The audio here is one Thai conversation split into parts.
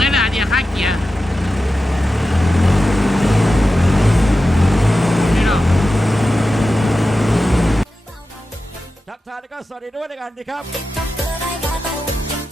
ไงล่ะเดียวค่าเกียร์ทักทายแล้วก็สวัสดีด้วยในกันดีครับ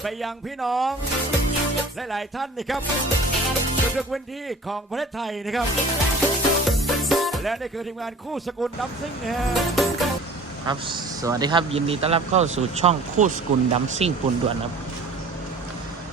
ไปยังพี่น้อง หลาย ๆ ท่านนะครับทุกๆพื้นที่ของประเทศไทยนะครับ และนี่คือทีมงานคู่สกุลน้ำซิ่งนะฮะครับ สวัสดีครับ ยินดีต้อนรับเข้าสู่ช่องคู่สกุลดัมซิ่งปูนด่วนครับ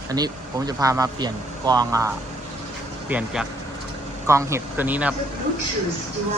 อันนี้ผมจะพามาเปลี่ยนกองอ่าเปลี่ยนจากกองเห็ดตัวนี้นะครับ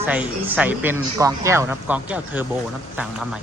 ใส่ใส่เป็นกองแก้วนะครับ กองแก้วเทอร์โบนะครับสั่งมาใหม่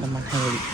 น้ำมันไฮดรอลิก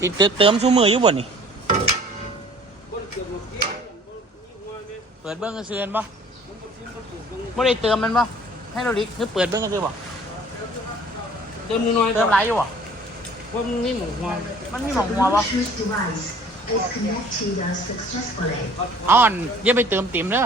ติดเติมชูมืออยู่บ่นี่เปิดเบิ้งกระเสือนปะไม่ได้เติมมันปะให้เราลิกคือเปิดเบิ้งกระเสือปะเติมน้อยๆเติมหลายอยู่ปะเพราะมันนี่หมูหัวมันมีหมองหัวปะ Bluetooth device is connected successfully. เอาอันอย่าไปเติมเต็มเด้อ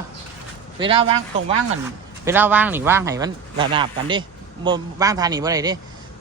เวลาว่างตรงว่างกันเวลาว่างนี่ว่างให้มันระนาบกันดิบ่ว่างทานนี่บ่ได้ดิ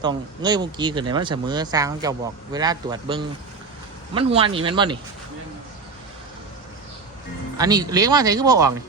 ต้องเงยมุกี้ขึ้นให้มันเสมอสร้างของเจ้าบอก เวลาตรวจเบิ้งมันหัวนี่แมันบ่นี่ อันนี้เลี้ยงมาใส่คือบ่ออกนี่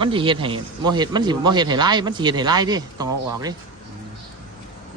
มันสิเฮ็ดให้บ่เฮ็ดมันสิบ่เฮ็ดให้ลายมันสิเฮ็ดให้ลายดิต้องเอาออกดิ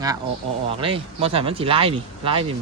งาออกออกออกเลยบ่ใส่มันสิลายนี่ลายนี่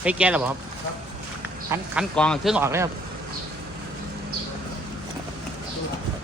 ไปแก้แล้วบ่ครับคันคันกองเครื่องออกเลยครับ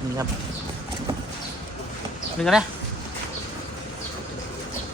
นี่ครับหนึ่งกันนะ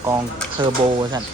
กองเทอร์โบสั่น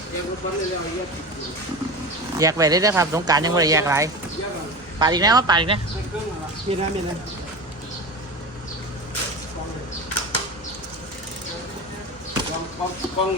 แยกไปได้ด้วยครับสงการยังไม่ได้แยกไรปาดอีกแล้วว่าปาดอีกนะมีนะมีนะ กอง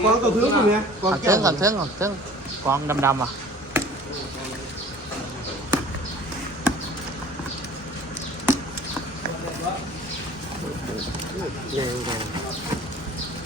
กองตัวพื้นอยู่เนี่ยกองก่อนแก้เทิวงก่อนเทิงก่อนเทิงกองดำๆอะ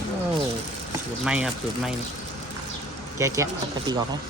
โอ้สูตรใหม่ครับสูตรใหม่นี่แกะแกะเอากระติกออกนะ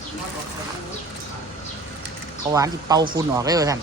เขาหวานที่เป่าฝุ่นออกได้เลยท่าน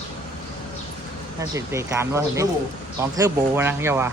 นั่นสิเตการว่าเห็นไหมกองเทอร์โบนะเยาว่า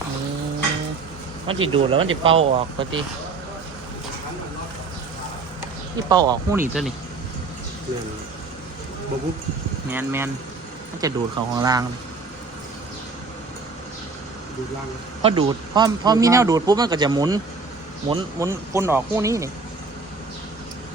อื มมันจะดูดแล้วมันจะเป่าออกปกตินี่เป่าออกหูนี่ตัวนี่บ่บุ๊กแมนแมนมันจะดูดเขาของล่างดูล่างพอดูดพอพอมีแนวดูดปุ๊บมันก็จะหมุน หมุนหมุนปุ่นออกหูนี้นี่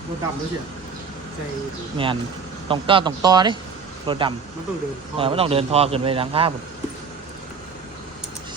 รถดำด้วยเสียใจแมนต้องต่อต้องต่อเดิรถดมันต้องเดินำเออไม่ต้องเดินทอขึ้นไปหลังคาบุ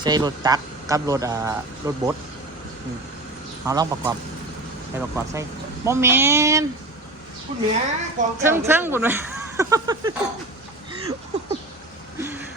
ใช้รถตักกับรถอ่ารถบดอืมเอาลองประกอบไปประกอบใส่โมเมนคุณแม่กองแก้เทิงเทิงบุญไป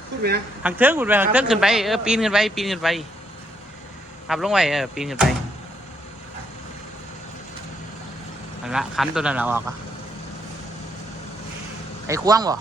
คุณแม่หักเทิงบุญไปหักเทิงขึ้นไปเออปีนขึ้นไปปีนขึ้นไปขับลงไปเออปีนขึ้นไปอันละขันตัวนั้นละออกอะไอ้ควงบ่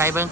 ใส่เบิ้ง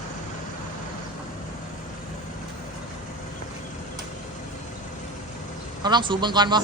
เขาลองสูบเบิ้งก่อนบ่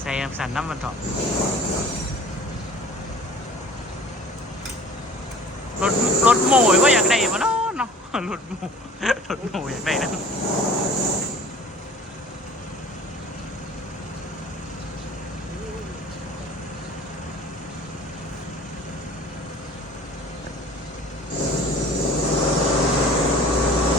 ใส่สันน้ำมันเถอะรถรถโม่ว่าอยากได้มาเนาะเนาะรถโม่รถโม่อยากได้นะ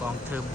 กองเทอร์โบ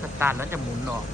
สตาร์ทแล้วจะหมุนออก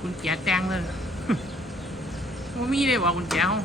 คุณแจแตงเลยว่ามีเลยบอกคุณแจเขา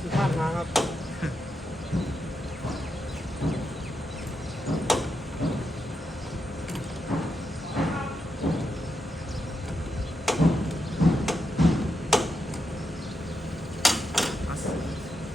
ที่ข้างทางครับ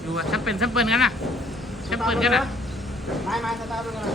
ดูว่าถ้าเป็นถ้าเป็นกันนะถ้าเป็นกันนะไม้ไม้สตาร์ทด้วยกัน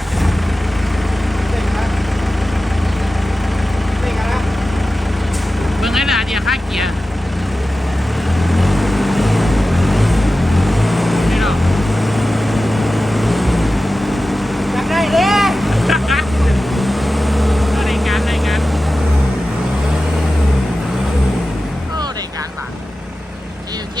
เค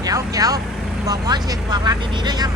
เดี๋ยวเดี๋ยวบอกหมอเช็คบอกร้านดีๆด้วยครับ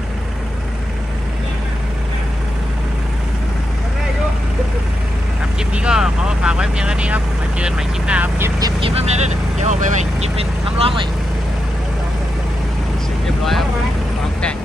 ครับคลิปนี้ก็ขอฝากไว้เพียงเท่านี้ครับมาเจอกันใหม่คลิปหน้าครับเก็บเก็บเก็บไม่ได้เดี๋ยวออกไปใหม่เก็บเป็นทำร้องไว้เรียบร้อยครับของแต่ง